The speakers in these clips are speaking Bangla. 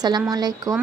আসসালামু আলাইকুম।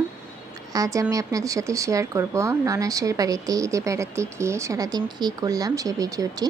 আজ আমি আপনাদের সাথে শেয়ার করব ননাসের বাড়িতে ঈদে বেড়াতে গিয়ে সারাদিন কী করলাম সেই ভিডিওটি।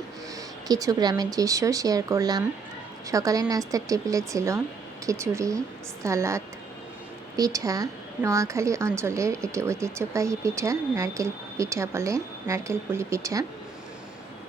কিছু গ্রামের দৃশ্য শেয়ার করলাম। সকালের নাস্তার টেবিলে ছিল খিচুড়ি, সালাদ, পিঠা। নোয়াখালী অঞ্চলের এটি ঐতিহ্যবাহী পিঠা, নারকেল পিঠা বলে, নারকেল পুলি পিঠা।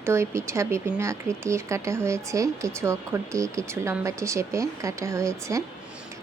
তো এই পিঠা বিভিন্ন আকৃতির কাটা হয়েছে। কিছু অক্ষর দিয়ে, কিছু লম্বাটি শেপে কাটা হয়েছে।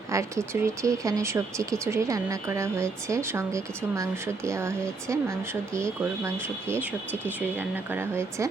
আর খিচুড়িটি এখানে সবজি খিচুড়ি রান্না করা হয়েছে। সঙ্গে কিছু মাংস দেওয়া হয়েছে। মাংস দিয়ে, গরুর মাংস দিয়ে সবজি খিচুড়ি রান্না করা হয়েছে।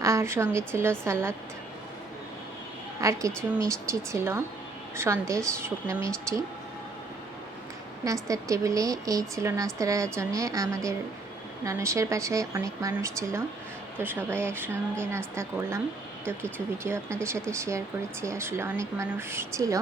আর সঙ্গে ছিল সালাদ। আর কিছু মিষ্টি ছিল। সন্দেশ, শুকনো মিষ্টি। নাস্তার টেবিলে এই ছিল নাস্তার আয়োজনে। আমাদের নানসের বাসায় অনেক মানুষ ছিল। তো সবাই একসঙ্গে নাস্তা করলাম। তো কিছু ভিডিও আপনাদের সাথে শেয়ার করেছি। আসলে অনেক মানুষ ছিল,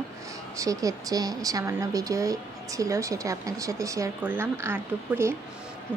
সেক্ষেত্রে সামান্য ভিডিও ছিল, সেটা আপনাদের সাথে শেয়ার করলাম। আর দুপুরে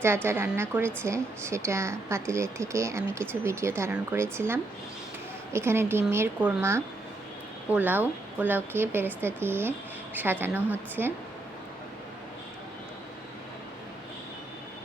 যা যা রান্না করেছে, সেটা পাতিলের থেকে আমি কিছু ভিডিও ধারণ করেছিলাম। এখানে ডিমের কোরমা, পোলাও, পোলাওকে বেরেস্তা দিয়ে সাজানো হচ্ছে।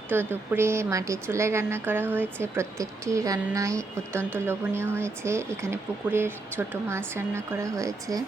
তো দুপুরে মাটির চুলায় রান্না করা হয়েছে। প্রত্যেকটি রান্নাই অত্যন্ত লোভনীয় হয়েছে। এখানে পুকুরের ছোট মাছ রান্না করা হয়েছে।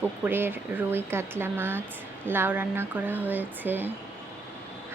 পুকুরের রুই, কাতলা মাছ, লাউ রান্না করা হয়েছে।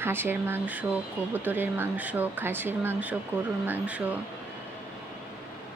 হাঁসের মাংস, কবুতরের মাংস, খাসির মাংস, গরুর মাংস,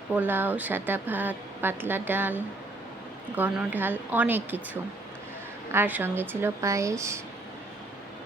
পোলাও, সাদা ভাত, পাতলা ডাল, ঘন ঢাল অনেক কিছু। আর সঙ্গে ছিল পায়েস।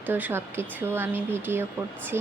তো সব কিছু আমি ভিডিও করছি।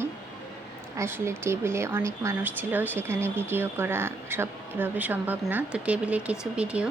আসলে টেবিলে অনেক মানুষ ছিল, সেখানে ভিডিও করা সব এভাবে সম্ভব না। তো টেবিলে কিছু ভিডিও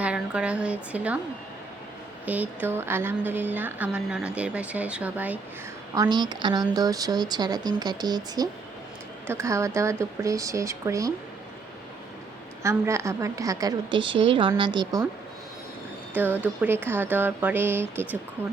ধারণ করা হয়েছিল। এই তো আলহামদুলিল্লাহ আমার ননদের বাসায় সবাই অনেক আনন্দ সহিত সারাদিন কাটিয়েছি। তো খাওয়া দাওয়া দুপুরে শেষ করে আমরা আবার ঢাকার উদ্দেশ্যেই রওনা দেব। তো দুপুরে খাওয়া দাওয়ার পরে কিছুক্ষণ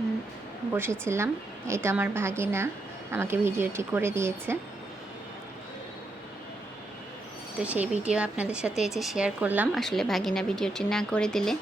বসেছিলাম। এই তো আমার ভাগিনা আমাকে ভিডিওটি করে দিয়েছে। তো সেই ভিডিও আপনাদের সাথে যে শেয়ার করলাম, আসলে ভাগিনা ভিডিওটি না করে দিলে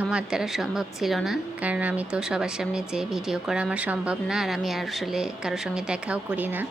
আমার দ্বারা সম্ভব ছিল না। কারণ আমি তো সবার সামনে যে ভিডিও করা আমার সম্ভব না, আর আমি আসলে কারোর সঙ্গে দেখাও করি না।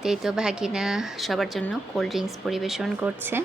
তো এই তো ভাগিনা সবার জন্য কোল্ড ড্রিঙ্কস পরিবেশন করছে।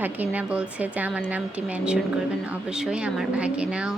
ভাগিনা বলছে যে আমার নামটি মেনশন করবেন অবশ্যই। আমার ভাগিনাও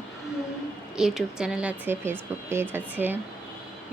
ইউটিউব চ্যানেল আছে ফেসবুক পেজ আছে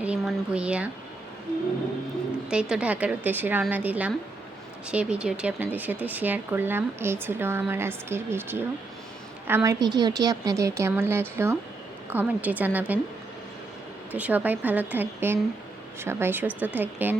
রিমন ভুইয়া। তাই তো ঢাকার উদ্দেশ্যে রওনা দিলাম। সেই ভিডিওটি আপনাদের সাথে শেয়ার করলাম। এই ছিল আমার আজকের ভিডিও। আমার ভিডিওটি আপনাদের কেমন লাগল কমেন্টে জানাবেন। তো সবাই ভালো থাকবেন সবাই সুস্থ থাকবেন।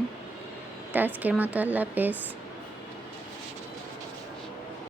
তো আজকের মতো আল্লাহ হাফেজ।